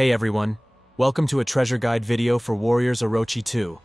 Hey everyone, welcome to a treasure guide video for Warriors Orochi 2.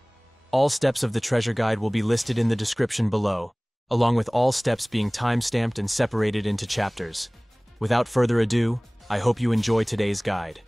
All steps of the treasure guide will be listed in the description below, along with all steps being time-stamped and separated into chapters. Without further ado, I hope you enjoy today's guide.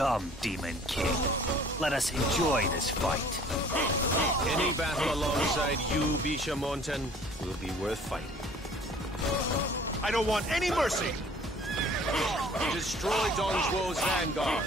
Come, Demon King. Let us enjoy this fight. Any battle alongside you, Bishamonten, will be worth fighting. I don't want any mercy! Destroy Dong Zhuo's vanguard.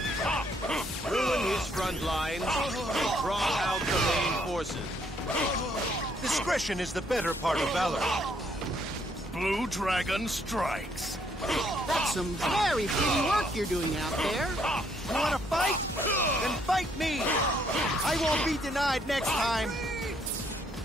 Ruin his front lines. And draw out the main forces. Discretion is the better part of valor. Blue Dragon strikes. That's some very pretty work you're doing out there. You want to fight? Then fight me! I won't be denied next time.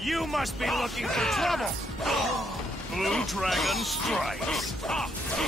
You must be looking for trouble. Blue Dragon strikes.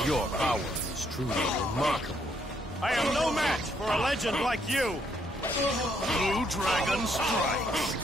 Your power is truly remarkable. I am no match for a legend like you. Blue Dragon strikes.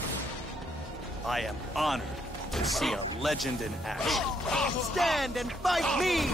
I am honored to see a legend in action. Stand and fight me!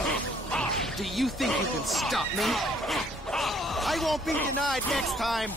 Do you think you can stop me? I won't be denied next time.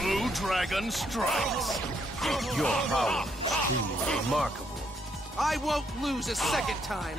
Blue Dragon strikes. Your power is truly remarkable. I won't lose a second time.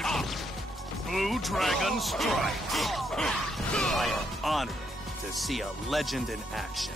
Blue Dragon strikes. I am honored to see a legend in action.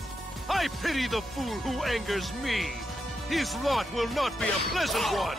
I pity the fool who angers me. His lot will not be a pleasant one.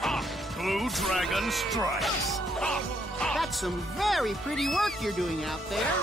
Blue Dragon strikes. That's some very pretty work you're doing out there.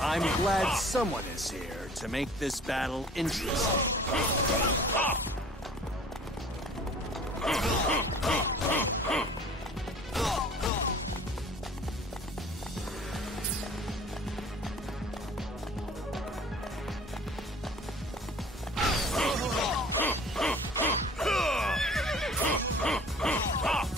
I'm glad someone is here to make this battle interesting.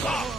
I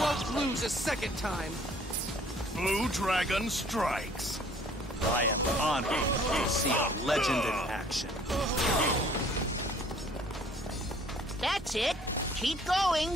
won't lose a second time. Blue Dragon strikes. I am honored to see a legend in action. That's it. Keep going.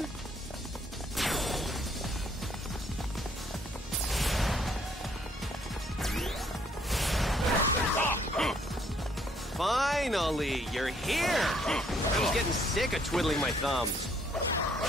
Finally, you're here. I was getting sick of twiddling my thumbs.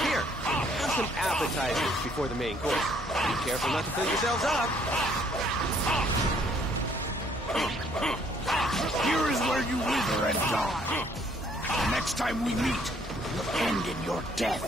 Here, have some appetizers before the main course. Be careful not to fill yourselves up. Here is where you wither and die. The next time we meet, will end in your death.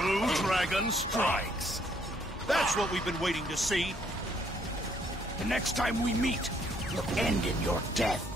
Blue Dragon strikes. That's what we've been waiting to see. The next time we meet, will end in your death.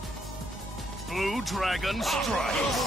Blue Dragon strikes.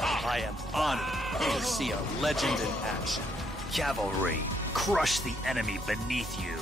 I am honored to see a legend in action. Cavalry, crush the enemy beneath you.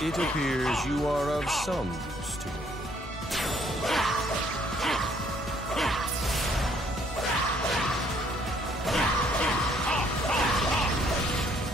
It appears you are of some use to me.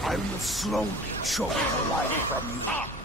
I will slowly choke the life from you.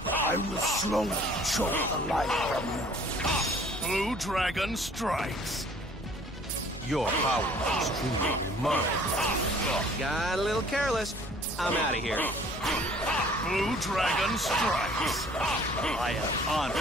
I will slowly choke the life from you. Blue Dragon strikes. Your power is truly remarkable. Got a little careless. I'm out of here. Blue Dragon strikes. I am honored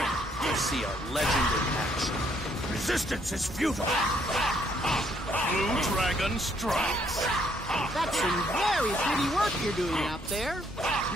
to see a legend in action. Resistance is futile. Blue Dragon strikes. That's some very pretty work you're doing out there.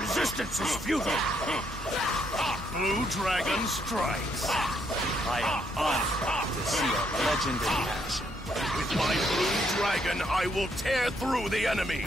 Resistance is futile. Blue Dragon strikes. I am honored to see a legend in action. With my Blue Dragon, I will tear through the enemy.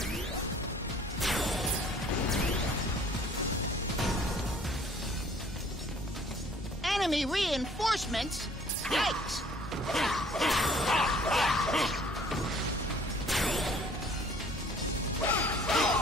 Enemy reinforcements? Yikes!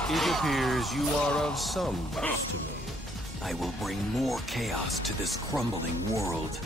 It appears you are of some use to me. I will bring more chaos to this crumbling world.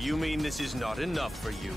You mean this is not enough for you?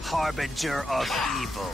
Harbinger of evil,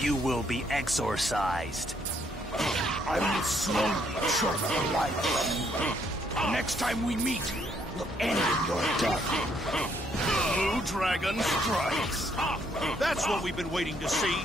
you will be exorcised. I will slowly choke the life from you. The next time we meet, will end in your death. Blue Dragon strikes. That's what we've been waiting to see.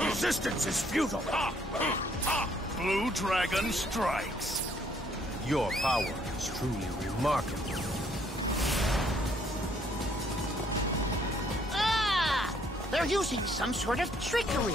Resistance is futile. Blue Dragon strikes. Your power is truly remarkable. Ah! They're using some sort of trickery.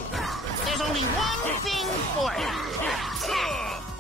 There's only one thing for it.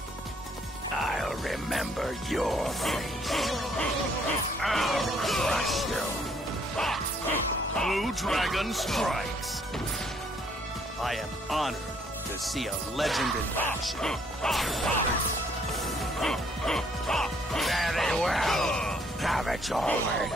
I'll remember your Blue Dragon strikes. I am honored to see a legend in action. Very well. Have it your way.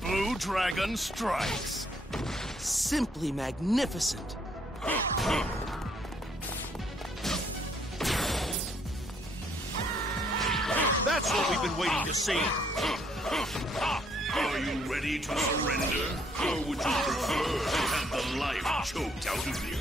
Blue Dragon strikes. Simply magnificent. That's what we've been waiting to see. Are you ready to surrender? Or would you prefer to have the life choked out of you?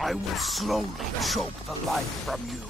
I will slowly choke the life from you.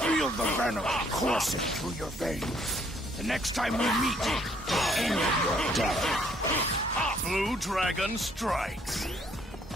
Feel the venom coursing through your veins. The next time we meet, the end of your death. Blue Dragon strikes.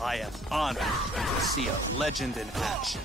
I am honored to see a legend in action.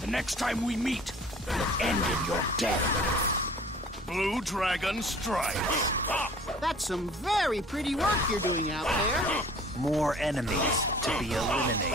The next time we meet, the end in your death. Blue Dragon strikes. That's some very pretty work you're doing out there. More enemies to be eliminated.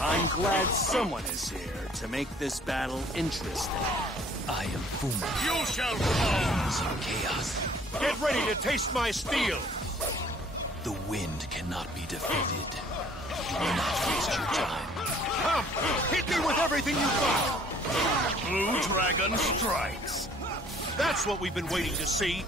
I'm glad someone is here to make this battle interesting. I am Fuma. You shall fall. Some chaos. Get ready to taste my steel! The wind cannot be defeated. Waste your time. Come! Hit me with everything you've got! Blue Dragon strikes. That's what we've been waiting to see.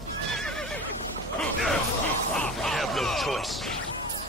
We have no choice.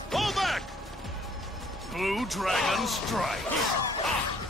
Pull back! Blue Dragon strikes.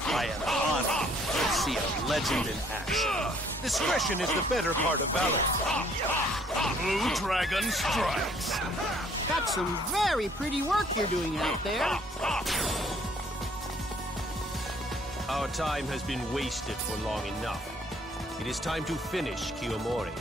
I am honored to see a legend in action. Discretion is the better part of valor. Blue Dragon strikes. That's some very pretty work you're doing out there. Our time has been wasted for long enough. It is time to finish Kiyomori.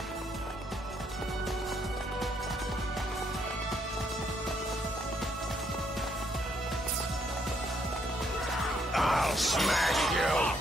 I'll smash you.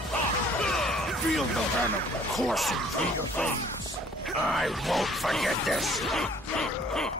Feel the venom coursing through your veins. I won't forget this.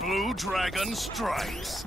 Blue Dragon strikes.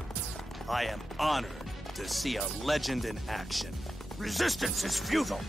I am honored to see a legend in action. Resistance is futile.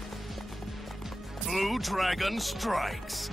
Blue Dragon strikes.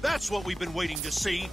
That's what we've been waiting to see.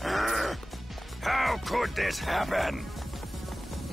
How could this happen?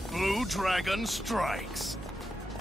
Blue Dragon strikes.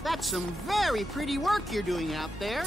That's some very pretty work you're doing out there.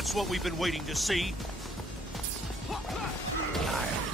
That's what we've been waiting to see.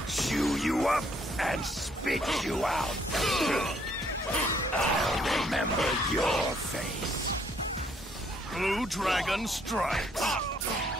Chew you up and spit you out. I'll remember your face. Blue Dragon strikes.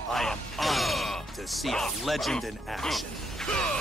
I am honored to see a legend in action.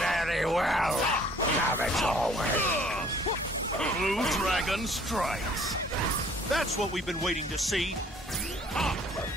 Very well. Have it your way. Blue Dragon strikes. That's what we've been waiting to see.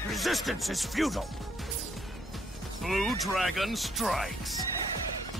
Resistance is futile. Blue Dragon strikes.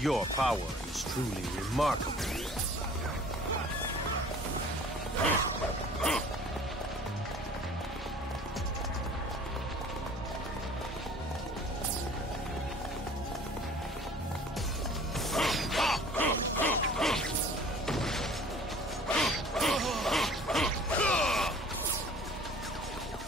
Your power is truly remarkable.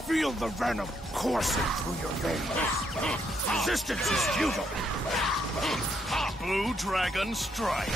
Feel the venom! Coursing through your veins. Resistance is futile. Blue Dragon Strike.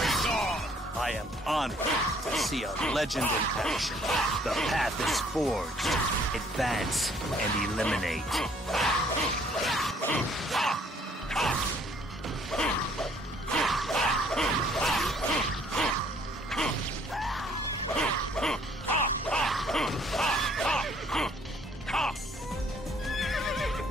I am honored to see a legend in action. The path is forged. Advance and eliminate.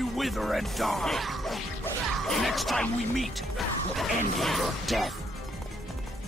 You wither and die. Next time we meet, we'll end your death.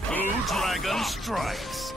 Blue Dragon Strikes.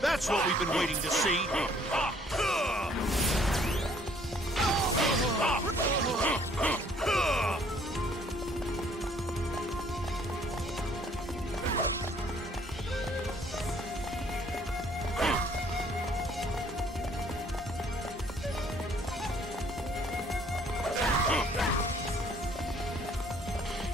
That's what we've been waiting to see.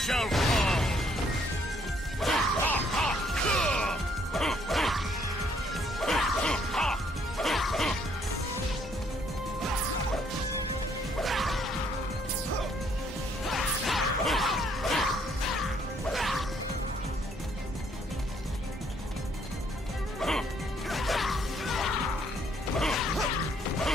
shall fall!